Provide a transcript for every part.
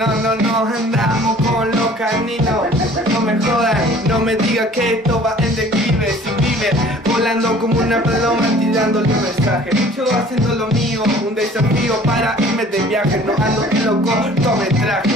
Andamos, andamos con los caninos. No me jodan, no me digas que esto va en declive. Si vive volando como una paloma tirándole un mensaje. Yo haciendo lo mío, un desafío para irme de viaje. No ando en lo cortometraje.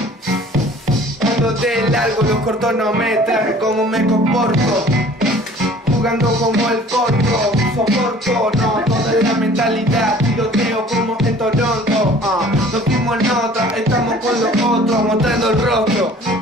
Ando de largo, los cortos no me traje como me comporto jugando como el corto, soporto, no, toda la mentalidad,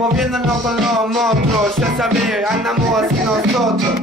moviéndonos con los monstruos, ya sabes, andamos así nosotros.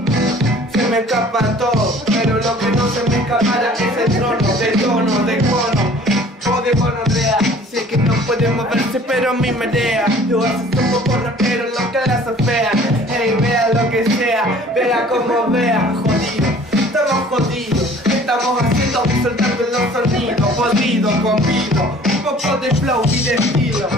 Se me escapa todo, pero lo que no se me escapará es el trono, de tono, de cono, o de gonorrea. Sé que no puede moverse, pero mi merea. Yo hace un poco rapero, lo que la sofea. Hey, vea lo que sea, vea como vea, jodido. Estamos jodidos, estamos haciendo y soltando los sonidos. Jodido, convido, un poco de flow y de estilo.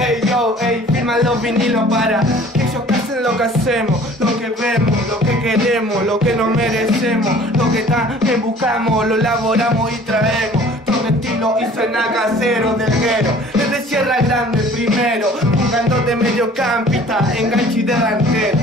Hey, yo, hey, firma los vinilos para que ellos hacen lo que hacemos, lo que vemos, lo que queremos, lo que nos merecemos, lo que también buscamos, lo elaboramos y traemos estilo y suena casero del guero Desde Sierra Grande primero, jugando de mediocampista, enganche y delantero.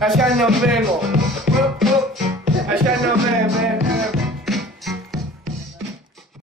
Allá nos vemos, uh, uh, allá nos vemos.